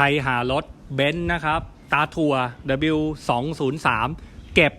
ใครหารถเบนซ์นะครับ ตาทัว W203 เก็บ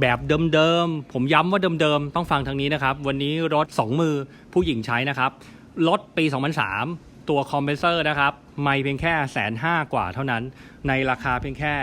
แบบเดิมๆ ผมย้ำว่าเดิมๆ ต้องฟังทางนี้นะครับ วันนี้รถ 2 มือผู้หญิงใช้นะครับ รถปี 2003 ตัวคอมเพรสเซอร์นะครับ ไม่เพียงแค่แสนห้ากว่าเท่านั้น ในราคาเพียงแค่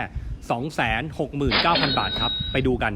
269,000 บาทครับ ไปดูกัน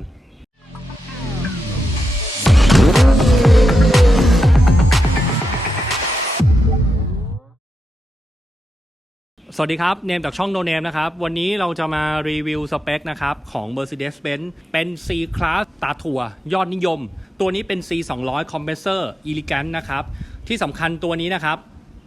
สวัสดีครับ เนมจากช่อง No Name นะครับ วันนี้เราจะมารีวิวสเปคนะครับ ของ Mercedes-Benz เป็น C Class ตาถั่วยอดนิยม ตัวนี้เป็น C 200 Compressor Elegant นะครับ ที่สำคัญตัวนี้นะครับ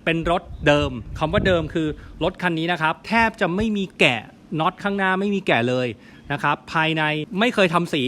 เป็นรถเดิมคำว่าเดิมคือ รถคันนี้นะครับ แทบจะไม่มีแกะน็อตข้างหน้าไม่มีแกะเลยนะครับ ภายในไม่เคยทำสี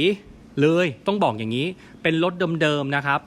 เลยต้องบอกอย่างนี้ เป็นรถเดิมๆนะครับ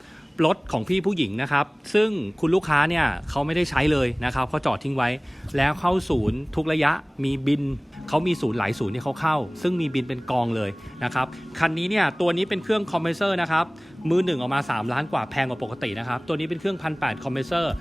รถของพี่ผู้หญิงนะครับ ซึ่งคุณลูกค้าเนี่ยเขาไม่ได้ใช้เลยนะครับเขาจอดทิ้งไว้ แล้วเข้าศูนย์ทุกระยะมีบินเขามีศูนย์หลายศูนย์ที่เขาเข้า ซึ่งมีบินเป็นกองเลยนะครับคันนี้เนี่ยตัวนี้เป็นเครื่องคอมเพรสเซอร์นะครับมือหนึ่งออกมา 3 ล้านกว่าแพงกว่าปกตินะครับตัวนี้เป็นเครื่องพันแปดคอมเพรสเซอร์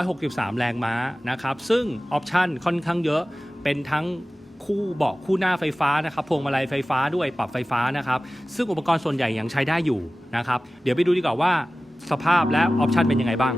163 แรงม้านะครับซึ่งออปชันค่อนข้างเยอะเป็นทั้งคู่เบาะคู่หน้าไฟฟ้านะครับพวงมาลัยไฟฟ้าด้วยปรับไฟฟ้านะครับ ซึ่งอุปกรณ์ส่วนใหญ่ยังใช้ได้อยู่นะครับ เดี๋ยวไปดูดีกว่าว่า สภาพและออปชันเป็นยังไงบ้าง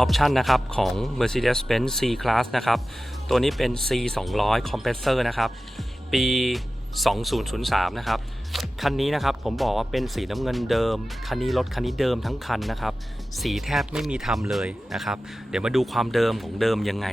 สภาพและออปชันนะครับของ Mercedes-Benz C Class นะครับ ตัวนี้เป็น C 200 Compressor นะครับ ปี 2003 นะครับ คันนี้นะครับผมบอกว่าเป็นสีน้ำเงินเดิม คันนี้รถคันนี้เดิมทั้งคันนะครับ สีแทบไม่มีทำเลยนะครับ เดี๋ยวมาดูความเดิมของเดิมยังไง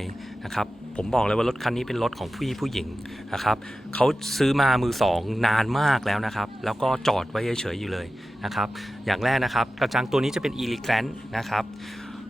นะครับผมบอกเลยว่ารถคันนี้เป็นรถของผู้ผู้หญิงนะครับเขาซื้อมามือสองนานมากแล้วนะครับ แล้วก็จอดไว้เฉยๆอยู่เลยนะครับ อย่างแรกนะครับ กระจังตัวนี้จะเป็น e l e g a n t นะครับ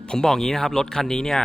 ผมบอกงี้นะครับรถคันนี้เนี่ย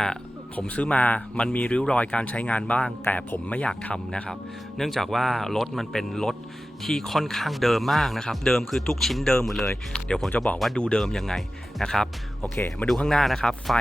ผมซื้อมามันมีริ้วรอยการใช้งานบ้าง แต่ผมไม่อยากทำนะครับ เนื่องจากว่ารถมันเป็นรถที่ค่อนข้างเดิมมากนะครับ เดิมคือทุกชิ้นเดิมหมดเลย เดี๋ยวผมจะบอกว่าดูเดิมยังไงนะครับ โอเค มาดูข้างหน้านะครับ ไฟ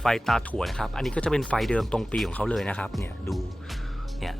ไฟตาถั่วนะครับ อันนี้ก็จะเป็นไฟเดิมตรงปีของเขาเลยนะครับ เนี่ยดู เนี่ย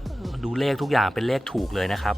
ดูเลขทุกอย่างเป็นเลขถูกเลยนะครับ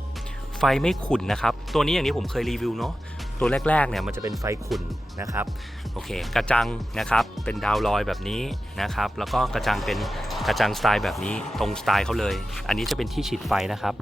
ไฟไม่ขุ่นนะครับ ตัวนี้อย่างนี้ผมเคยรีวิวเนาะ ตัวแรกๆเนี่ยมันจะเป็นไฟขุ่นนะครับโอเคกระจังนะครับเป็นดาวลอยแบบนี้นะครับแล้วก็กระจังเป็นกระจังสไตล์แบบนี้ตรงสไตล์เขาเลย อันนี้จะเป็นที่ฉีดไฟนะครับ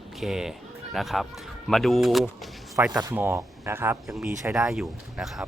โอเคนะครับมาดูไฟตัดหมอกนะครับยังมีใช้ได้อยู่นะครับ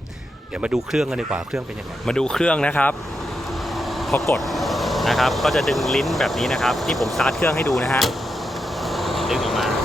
เดี๋ยวมาดูเครื่องกันดีกว่าเครื่องเป็นยังไงมาดูเครื่องนะครับพอกดนะครับก็จะดึงลิ้นแบบนี้นะครับ ที่ผมสตาร์ทเครื่องให้ดูนะฮะดึงออกมา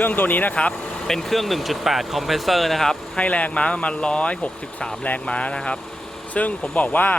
เครื่องตัวนี้นะครับ เป็นเครื่อง 1.8 คอมเพรสเซอร์นะครับ ให้แรงม้าประมาณ 163 แรงม้านะครับ ซึ่งผมบอกว่า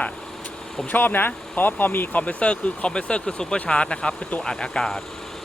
ผมชอบนะ เพราะพอมีคอมเพรสเซอร์คือคอมเพรสเซอร์คือซูเปอร์ชาร์จนะครับ คือตัวอัดอากาศ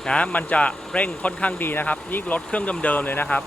นะ มันจะเร่งค่อนข้างดีนะครับ นี่รถเครื่องเดิมๆเลยนะครับ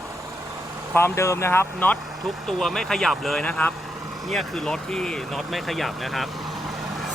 ความเดิมนะครับน็อตทุกตัวไม่ขยับเลยนะครับ เนี่ยคือรถที่น็อตไม่ขยับนะครับ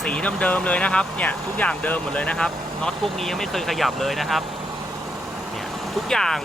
สีเดิมๆเลยนะครับ เนี่ยทุกอย่างเดิมหมดเลยนะครับ น็อตพวกนี้ยังไม่เคยขยับเลยนะครับ เนี่ยทุกอย่าง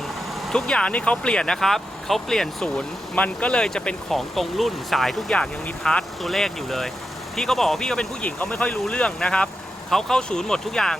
ทุกอย่างนี่เขาเปลี่ยนนะครับเขาเปลี่ยนศูนย์ มันก็เลยจะเป็นของตรงรุ่นสายทุกอย่างยังมีพาร์ทตัวเลขอยู่เลย พี่ก็บอกพี่ก็เป็นผู้หญิงเขาไม่ค่อยรู้เรื่องนะครับเขาเข้าศูนย์หมดทุกอย่าง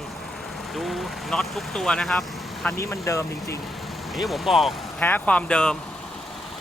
ดูน็อตทุกตัวนะครับคันนี้มันเดิมจริงๆอย่างที่ผมบอกแพ้ความเดิม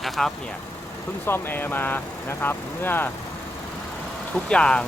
นะครับเนี่ยเพิ่งซ่อมแอร์มานะครับ เมื่อทุกอย่าง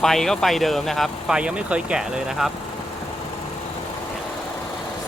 ไฟก็ไฟเดิมนะครับ ไฟยังไม่เคยแกะเลยนะครับ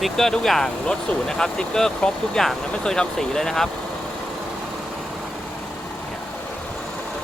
ติ๊กเกอร์ทุกอย่างรถศูนย์นะครับสติ๊กเกอร์ครบทุกอย่างนะไม่เคยทำสีเลยนะครับ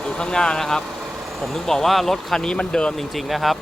ดูข้างหน้านะครับ ผมถึงบอกว่ารถคันนี้มันเดิมจริง ๆนะครับ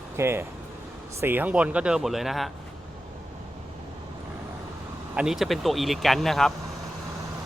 โอเคสีข้างบนก็เดิมหมดเลยนะฮะอันนี้จะเป็นตัวอีลิแกนนะครับ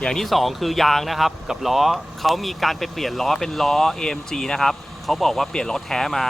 อย่างที่ 2 คือยางนะครับ กับล้อเขามีการไปเปลี่ยนล้อเป็นล้อ AMG นะครับเขาบอกว่าเปลี่ยนล้อแท้มา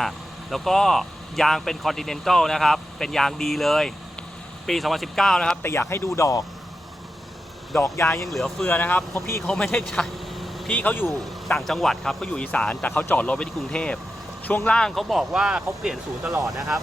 แล้วก็ยางเป็น Continental นะครับ เป็นยางดีเลย ปี 2019 นะครับ แต่อยากให้ดูดอก ดอกยางยังเหลือเฟือนะครับ เพราะพี่เขาไม่ได้ใช้ พี่เขาอยู่ต่างจังหวัดครับเขาอยู่อีสาน แต่เขาจอดรถไว้ที่กรุงเทพ ช่วงล่างเขาบอกว่าเขาเปลี่ยนศูนย์ตลอดนะครับ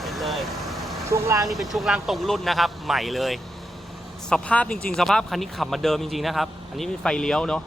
เห็นเลย ช่วงล่างนี่เป็นช่วงล่างตรงรุ่นนะครับ ใหม่เลย สภาพจริง ๆ สภาพคันนี้ขับมาเดิมจริงๆนะครับ อันนี้เป็นไฟเลี้ยวเนาะ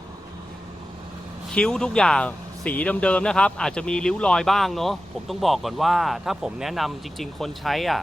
คิ้วทุกอย่าง สีเดิมๆนะครับ อาจจะมีริ้วรอยบ้างเนาะผมต้องบอกก่อนว่า ถ้าผมแนะนำจริง ๆ คนใช้อะ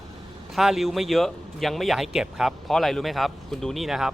ถ้าริ้วไม่เยอะยังไม่อยากให้เก็บครับ เพราะอะไรรู้ไหมครับ คุณดูนี่นะครับ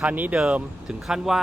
คันนี้เดิมถึงขั้นว่า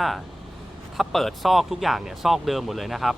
ถ้าเปิดซอกทุกอย่างเนี่ยซอกเดิมหมดเลยนะครับ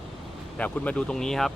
แต่คุณมาดูตรงนี้ครับ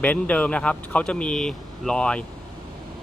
เบนซ์เดิมนะครับเขาจะมีรอย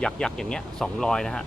หยักๆอย่างเงี้ยสองรอยนะฮะ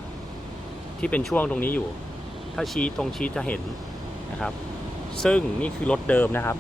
ที่เป็นช่วงตรงนี้อยู่ ถ้าชี้ตรงชี้จะเห็นนะครับ ซึ่งนี่คือรถเดิมนะครับ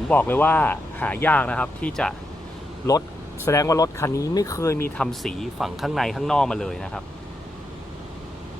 ผมบอกเลยว่าหายากนะครับที่จะรถแสดงว่ารถคันนี้ไม่เคยมีทำสีฝั่งข้างในข้างนอกมาเลยนะครับ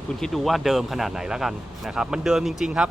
คุณคิดดูว่าเดิมขนาดไหนแล้วกันนะครับ มันเดิมจริง ๆครับ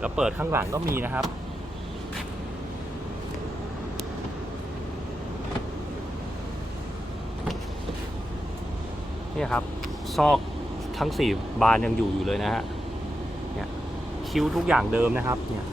แล้วเปิดข้างหลังก็มีนะครับ นี่ครับ ซอกทั้งสี่บานยังอยู่อยู่เลยนะฮะเนี่ยคิ้วทุกอย่างเดิมนะครับเนี่ย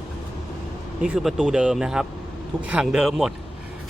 นี่คือประตูเดิมนะครับ ทุกอย่างเดิมหมด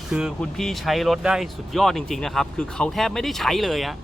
คือคุณพี่ใช้รถได้สุดยอดจริง ๆ นะครับ คือเขาแทบไม่ได้ใช้เลยฮะ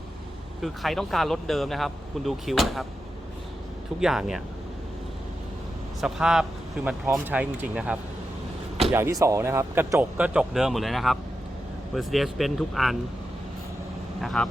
คือใครต้องการรถเดิมนะครับ คุณดูคิวนะครับ ทุกอย่างเนี่ย สภาพคือมันพร้อมใช้จริง ๆ นะครับ อย่างที่สองนะครับ กระจกกระจกเดิมหมดเลยนะครับ Mercedes-Benz ทุกอันนะครับ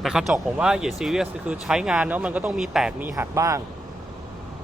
แต่กระจกผมว่าอย่าซีเรียสคือใช้งานเนาะมันก็ต้องมีแตกมีหักบ้าง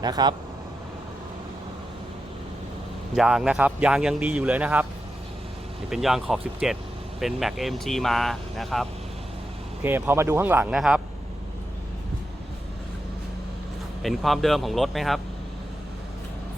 นะครับ ยางนะครับ ยางยังดีอยู่เลยนะครับ นี่เป็นยางขอบ 17 เป็น Mac MG มานะครับ โอเค พอมาดูข้างหลังนะครับ เห็นความเดิมของรถไหมครับ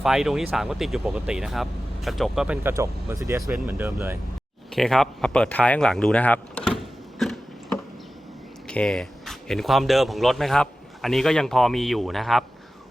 ไฟตรงที่ 3 ก็ติดอยู่ปกตินะครับ กระจกก็เป็นกระจก Mercedes-Benz เหมือนเดิมเลย โอเคครับ มาเปิดท้ายข้างหลังดูนะครับ โอเค เห็นความเดิมของรถไหมครับ อันนี้ก็ยังพอมีอยู่นะครับ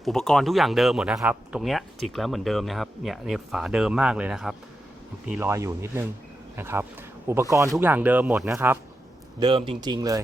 อุปกรณ์ทุกอย่างเดิมหมดนะครับ ตรงเนี้ยจิกแล้วเหมือนเดิมนะครับ เนี่ยเนี่ยฝาเดิมมากเลยนะครับ มีรอยอยู่นิดนึงนะครับ อุปกรณ์ทุกอย่างเดิมหมดนะครับ เดิมจริง ๆ เลย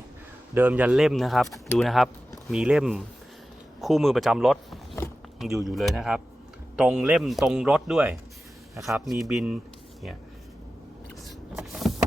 เดิมยันเล่มนะครับ ดูนะครับ มีเล่มคู่มือประจำรถอยู่อยู่เลยนะครับ ตรงเล่มตรงรถด้วยนะครับ มีบินเนี่ย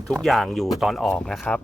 ทุกอย่างอยู่ตอนออกนะครับ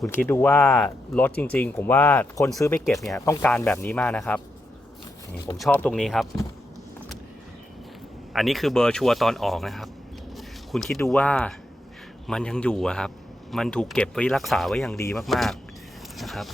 คุณคิดดูว่ารถจริง ๆ ผมว่าคนซื้อไปเก็บเนี่ยต้องการแบบนี้มากนะครับผมชอบตรงนี้ครับ อันนี้คือเบอร์ชัวร์ตอนออกนะครับ คุณคิดดูว่ามันยังอยู่ครับ มันถูกเก็บไว้รักษาไว้อย่างดีมากๆนะครับ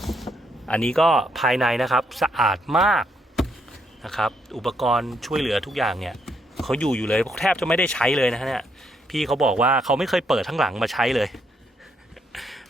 อันนี้ก็ภายในนะครับสะอาดมากนะครับ อุปกรณ์ช่วยเหลือทุกอย่างเนี่ยเขาอยู่อยู่เลยแทบจะไม่ได้ใช้เลยนะฮะเนี่ยพี่เขาบอกว่าเขาไม่เคยเปิดทั้งหลังมาใช้เลย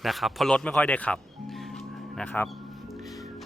นะครับเพราะรถไม่ค่อยได้ขับนะครับ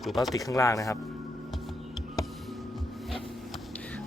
ดูพลาสติกข้างล่างนะครับ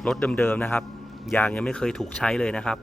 รถเดิมๆนะครับ ยางยังไม่เคยถูกใช้เลยนะครับ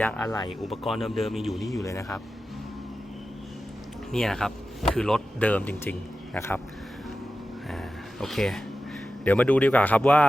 ยางอะไหล่อุปกรณ์เดิมๆยังอยู่นี่อยู่เลยนะครับ เนี่ยนะครับคือรถเดิมจริง ๆนะครับอ่าโอเค เดี๋ยวมาดูดีกว่าครับว่า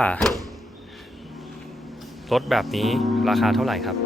รถแบบนี้ราคาเท่าไหร่ครับ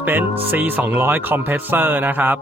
Mercedes-Benz C 2 0 0 Compressor นะครับ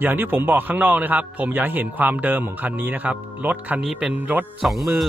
อย่างที่ผมบอกข้างนอกนะครับ ผมอยากเห็นความเดิมของคันนี้นะครับ รถคันนี้เป็นรถ 2 มือ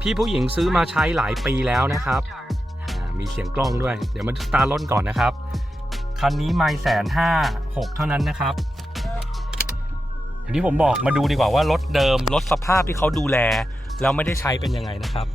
พี่ผู้หญิงซื้อมาใช้หลายปีแล้วนะครับ มีเสียงกล้องด้วย เดี๋ยวมาสตาร์ทรถก่อนนะครับ คันนี้ไม่แสนห้าหกเท่านั้นนะครับ อย่างที่ผมบอกมาดูดีกว่าว่ารถเดิม รถสภาพที่เขาดูแล แล้วไม่ได้ใช้เป็นยังไงนะครับ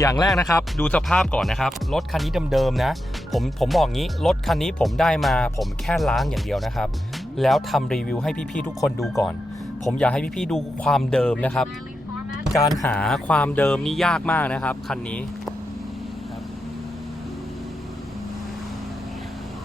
อย่างแรกนะครับ ดูสภาพก่อนนะครับ รถคันนี้เดิมๆนะ ผมผมบอกงี้รถคันนี้ผมได้มาผมแค่ล้างอย่างเดียวนะครับ แล้วทำรีวิวให้พี่ๆทุกคนดูก่อน ผมอยากให้พี่ๆดูความเดิมนะครับ การหาความเดิมนี่ยากมากนะครับคันนี้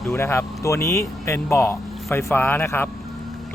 ดูนะครับ ตัวนี้เป็นเบาะไฟฟ้านะครับ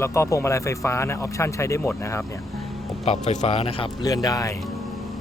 แล้วก็พวงมาลัยไฟฟ้านะออปชันใช้ได้หมดนะครับเนี่ยผมปรับไฟฟ้านะครับเลื่อนได้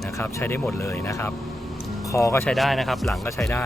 นะครับ ใช้ได้หมดเลยนะครับ คอก็ใช้ได้นะครับ หลังก็ใช้ได้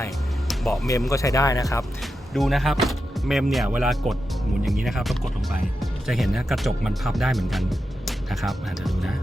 บาะเมมก็ใช้ได้นะครับ ดูนะครับเมมเนี่ยเวลากดหมุนอย่างนี้นะครับแล้วกดลงไป จะเห็นนะกระจกมันพับได้เหมือนกันนะครับอ่าเดี๋ยวดูนะ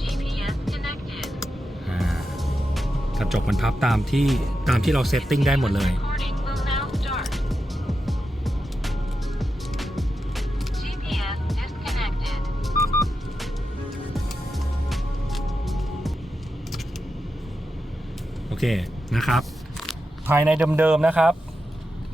GPS connected. อ่ากระจกมันพับตามที่ตามที่เราเซตติ้งได้หมดเลย Recording will now start. GPS disconnected. โอเคนะครับ ภายในเดิมๆนะครับ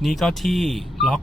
นี่ก็ที่ล็อก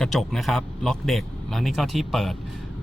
กระจกนะครับ ล็อกเด็ก แล้วนี่ก็ที่เปิด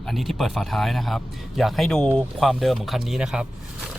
อันนี้ที่เปิดฝาท้ายนะครับ อยากให้ดูความเดิมของคันนี้นะครับ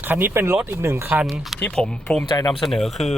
คันนี้เป็นรถอีกหนึ่งคันที่ผมภูมิใจนำเสนอคือ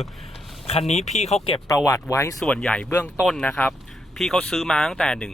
คันนี้พี่เขาเก็บประวัติไว้ส่วนใหญ่เบื้องต้นนะครับ พี่เขาซื้อมาตั้งแต่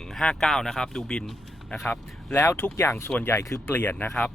159 นะครับ ดูบินนะครับ แล้วทุกอย่างส่วนใหญ่คือเปลี่ยนนะครับ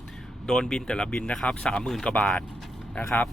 โดนบินแต่ละบินนะครับ 30,000กว่าบาทนะครับ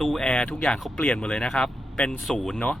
ตู้แอร์ทุกอย่างเขาเปลี่ยนหมดเลยนะครับ เป็นศูนย์เนาะ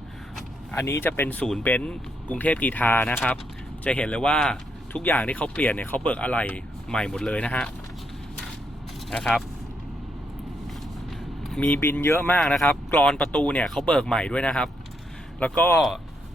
อันนี้จะเป็นศูนย์เบนซ์กรุงเทพกีทานะครับ จะเห็นเลยว่าทุกอย่างที่เขาเปลี่ยนเนี่ยเขาเบิกอะไรใหม่หมดเลยนะฮะนะครับ มีบินเยอะมากนะครับกรอนประตูเนี่ยเขาเบิกใหม่ด้วยนะครับ แล้วก็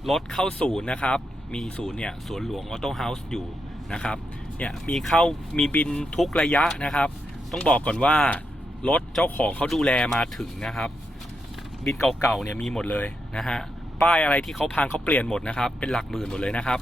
รถเข้าศูนย์นะครับ มีศูนย์เนี่ยสวนหลวงออโต้เฮาส์อยู่นะครับเนี่ยมีเข้ามีบินทุกระยะนะครับ ต้องบอกก่อนว่ารถเจ้าของเขาดูแลมาถึงนะครับ บินเก่าๆเนี่ยมีหมดเลยนะฮะป้ายอะไรที่เขาพังเขาเปลี่ยนหมดนะครับ เป็นหลักหมื่นหมดเลยนะครับ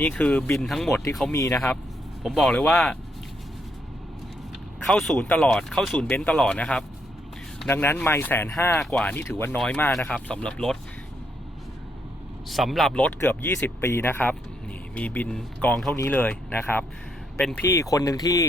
นี่คือบินทั้งหมดที่เขามีนะครับ ผมบอกเลยว่า เข้าศูนย์ตลอดเข้าศูนย์เบนซ์ตลอดนะครับ ดังนั้นไม่แสนห้ากว่านี่ถือว่าน้อยมากนะครับสำหรับรถสำหรับรถเกือบ 20 ปีนะครับนี่มีบินกองเท่านี้เลยนะครับ เป็นพี่คนหนึ่งที่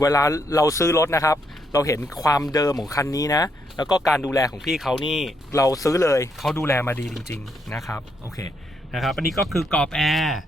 เวลาเราซื้อรถนะครับ เราเห็นความเดิมของคันนี้นะ แล้วก็การดูแลของพี่เขานี่เราซื้อเลยเขาดูแลมาดีจริง ๆนะครับโอเคนะครับอันนี้ก็คือกรอบแอร์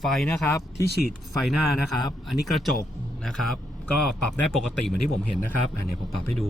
ไฟนะครับที่ฉีดไฟหน้านะครับ อันนี้กระจกนะครับ ก็ปรับได้ปกติเหมือนที่ผมเห็นนะครับ อันนี้ผมปรับให้ดู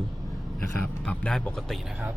นะครับ ปรับได้ปกตินะครับ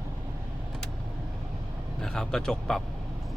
นะครับ กระจกปรับ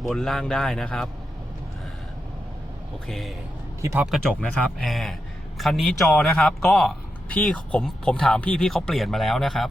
บนล่างได้นะครับโอเค ที่พับกระจกนะครับแอร์คันนี้จอนะครับก็ พี่ผมผมถามพี่พี่เขาเปลี่ยนมาแล้วนะครับ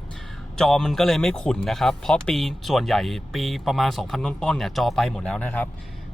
จอมันก็เลยไม่ขุ่นนะครับ เพราะปีส่วนใหญ่ปีประมาณ 2,000 ต้นๆเนี่ยจอไปหมดแล้วนะครับ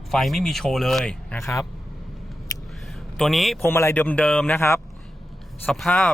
ไฟไม่มีโชว์เลยนะครับ ตัวนี้พวงมาลัยเดิมๆนะครับ สภาพ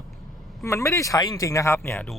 มันไม่ได้ใช้จริง ๆนะครับ เนี่ยดู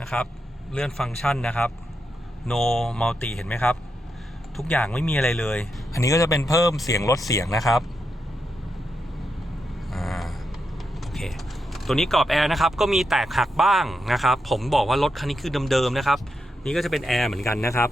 นะครับเลื่อนฟังก์ชันนะครับ no multi เห็นไหมครับ ทุกอย่างไม่มีอะไรเลย อันนี้ก็จะเป็นเพิ่มเสียงลดเสียงนะครับอ่าโอเค ตัวนี้กรอบแอร์นะครับก็มีแตกหักบ้างนะครับผมบอกว่ารถคันนี้คือเดิมๆนะครับนี่ก็จะเป็นแอร์เหมือนกันนะครับ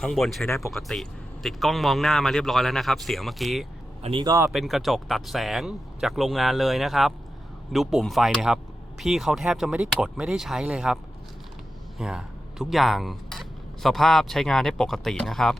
ข้างบนใช้ได้ปกติ ติดกล้องมองหน้ามาเรียบร้อยแล้วนะครับ เสียงเมื่อกี้ อันนี้ก็เป็นกระจกตัดแสงจากโรงงานเลยนะครับ ดูปุ่มไฟนะครับ พี่เขาแทบจะไม่ได้กดไม่ได้ใช้เลยครับเนี่ยทุกอย่างสภาพใช้งานได้ปกตินะครับ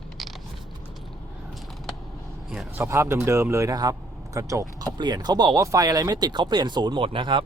เนี่ยสภาพเดิมๆเลยนะครับ กระจกเขาเปลี่ยนเขาบอกว่าไฟอะไรไม่ติดเขาเปลี่ยนศูนย์หมดนะครับ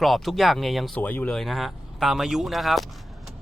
กรอบทุกอย่างเนี่ยยังสวยอยู่เลยนะฮะตามอายุนะครับ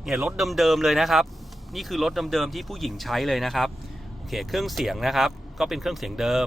เนี่ยรถเดิมๆเลยนะครับ นี่คือรถเดิมๆที่ผู้หญิงใช้เลยนะครับโอเคเครื่องเสียงนะครับ ก็เป็นเครื่องเสียงเดิม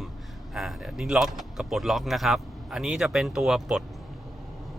อ่าเดี๋ยวนี่ล็อกกับปลดล็อกนะครับ อันนี้จะเป็นตัวปลด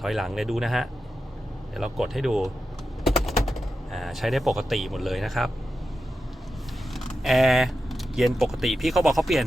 ถอยหลังเลยดูนะฮะเดี๋ยวเรากดให้ดูอ่าใช้ได้ปกติหมดเลยนะครับแอร์เย็นปกติพี่เขาบอกเขาเปลี่ยน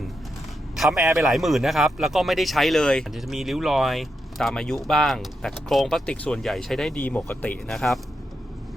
ทำแอร์ไปหลายหมื่นนะครับ แล้วก็ไม่ได้ใช้เลยอาจจะมีริ้วรอยตามอายุบ้าง แต่โครงพลาสติกส่วนใหญ่ใช้ได้ดีปกตินะครับ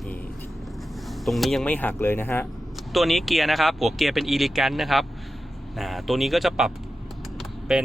นี่ตรงนี้ยังไม่หักเลยนะฮะ ตัวนี้เกียร์นะครับหัวเกียร์เป็น e l e g a n t นะครับอ่าตัวนี้ก็จะปรับเป็น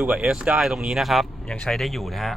W กับ S ได้ตรงนี้นะครับ ยังใช้ได้อยู่นะฮะ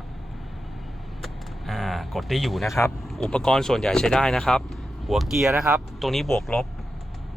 อ่ากดได้อยู่นะครับ อุปกรณ์ส่วนใหญ่ใช้ได้นะครับ หัวเกียร์นะครับ ตัวนี้บวกลบ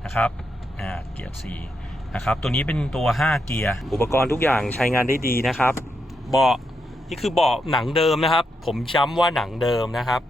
นะครับอ่าเกียร์ C นะครับ ตัวนี้เป็นตัว 5 เกียร์ อุปกรณ์ทุกอย่างใช้งานได้ดีนะครับ เบาะนี่คือเบาะหนังเดิมนะครับ ผมย้ำว่าหนังเดิมนะครับ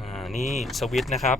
อ่า นี่สวิตช์นะครับ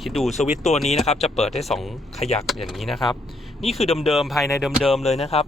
คิดดูสวิตช์ตัวนี้นะครับ จะเปิดได้สองขยักอย่างนี้นะครับ นี่คือเดิมๆภายในเดิมๆเลยนะครับ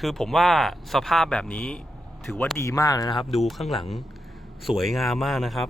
คือผมว่าสภาพแบบนี้ถือว่าดีมากเลยนะครับ ดูข้างหลังสวยงามมากนะครับ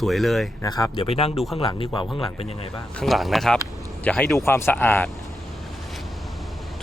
สวยเลยนะครับเดี๋ยวไปนั่งดูข้างหลังดีกว่าข้างหลังเป็นยังไงบ้างข้างหลังนะครับจะให้ดูความสะอาด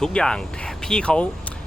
ทุกอย่างพี่เขา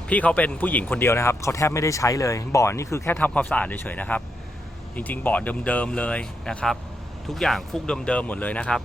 พี่เขาเป็นผู้หญิงคนเดียวนะครับเขาแทบไม่ได้ใช้เลยบ่อนี่คือแค่ทำความสะอาดเฉยๆนะครับ จริงๆบ่อเดิมๆเลยนะครับ ทุกอย่างฟุกเดิมๆหมดเลยนะครับ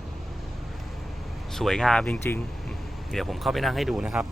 สวยงามจริง ๆ เดี๋ยวผมเข้าไปนั่งให้ดูนะครับ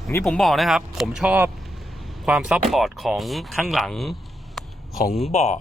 อย่างนี้ผมบอกนะครับ ผมชอบความซับพอร์ตของข้างหลังของเบาะ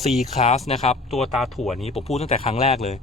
C Class นะครับ ตัวตาถั่วนี้ผมพูดตั้งแต่ครั้งแรกเลย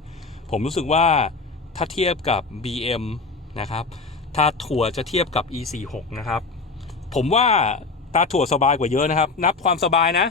ผมรู้สึกว่าถ้าเทียบกับ BM นะครับ ถ้าถั่วจะเทียบกับ E46 นะครับ ผมว่าตาถั่วสบายกว่าเยอะนะครับ นับความสบายนะ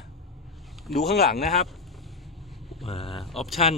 ดูข้างหลังนะครับออปชั่น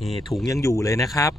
นี่ถุงยังอยู่เลยนะครับ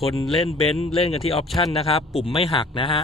คนเล่นเบนซ์เล่นกันที่ออปชั่นนะครับ ปุ่มไม่หักนะฮะ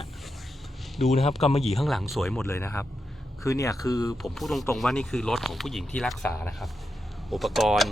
ดูนะครับกำมะหยี่ข้างหลังสวยหมดเลยนะครับ คือเนี่ยคือผมพูดตรงๆว่านี่คือรถของผู้หญิงที่รักษานะครับ อุปกรณ์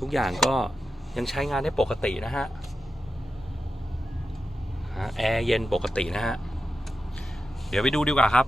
ทุกอย่างก็ยังใช้งานได้ปกตินะฮะแอร์เย็นปกตินะฮะ เดี๋ยวไปดูดีกว่าครับ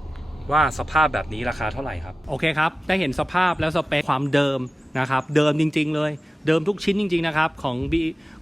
ว่าสภาพแบบนี้ราคาเท่าไหร่ครับ โอเคครับ ได้เห็นสภาพแล้วสเปคความเดิมนะครับ เดิมจริง ๆ เลย เดิมทุกชิ้นจริง ๆ นะครับ ของ B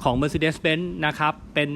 ของ Mercedes-Benz นะครับ เป็น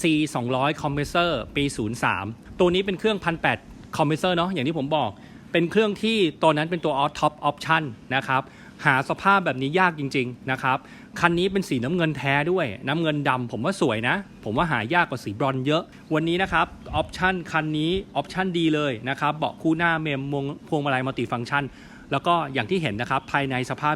C 2 0 0 Compressor ปี 03 ตัวนี้เป็นเครื่อง 1,800 Compressor เนาะอย่างที่ผมบอก เป็นเครื่องที่ตัวนั้นเป็นตัว Top Option นนะครับหาสภาพแบบนี้ยากจริง ๆนะครับ คันนี้เป็นสีน้ำเงินแท้ด้วย น้ำเงินดำผมว่าสวยนะ ผมว่าหายากกว่าสีบรอนเยอะ วันนี้นะครับออปชันคันนี้ออปชันดีเลยนะครับเบาะคู่หน้าเมมมวงพวงมาลัยมัลติฟังก์ชัน แล้วก็อย่างที่เห็นนะครับภายในสภาพ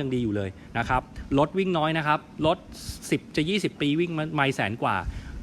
ยังดีอยู่เลยนะครับรถวิ่งน้อยนะครับรถ 10 จะ 20 ปีวิ่งไม่แสนกว่า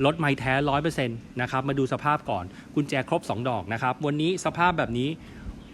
รถไม่แท้100%นะครับมาดูสภาพก่อนกุญแจครบ 2 ดอกนะครับวันนี้สภาพแบบนี้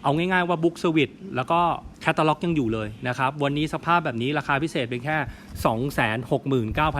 เอาง่ายๆว่าบุ๊กสวิตแล้วก็แคตตาล็อกยังอยู่เลยนะครับ วันนี้สภาพแบบนี้ราคาพิเศษเป็นแค่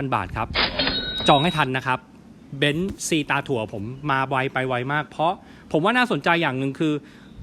269,000 บาทครับ จองให้ทันนะครับเบนซ์ซีตาถั่วผมมาไวไปไวมาก เพราะผมว่าน่าสนใจอย่างหนึ่งคือ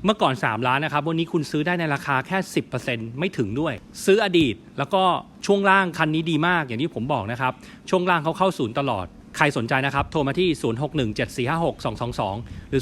เมื่อก่อน 3 ล้านนะครับ วันนี้คุณซื้อได้ในราคาแค่ 10%ไม่ถึงด้วย ซื้ออดีตแล้วก็ช่วงล่างคันนี้ดีมากอย่างที่ผมบอกนะครับ ช่วงล่างเขาเข้าศูนย์ตลอด ใครสนใจนะครับ โทรมาที่ 0617456222 หรือ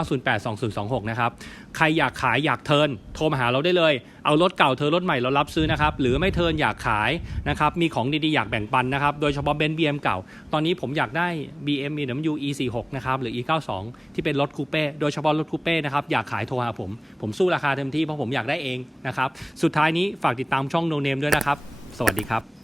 0819082026 นะครับ ใครอยากขายอยากเทินโทรมาหาเราได้เลย เอารถเก่าเทิร์นรถใหม่เรารับซื้อนะครับ หรือไม่เทินอยากขายนะครับ มีของดีๆ อยากแบ่งปันนะครับ โดยเฉพาะเบนซ์ BM เก่า ตอนนี้ผมอยากได้ BM BMW E46 นะครับ หรือ E92 ที่เป็นรถคูเป้ โดยเฉพาะรถคูเป้นะครับ อยากขายโทรหาผม ผมสู้ราคาเต็มที่เพราะผมอยากได้เองนะครับ สุดท้ายนี้ฝากติดตามช่อง No Name ด้วยนะครับ สวัสดีครับ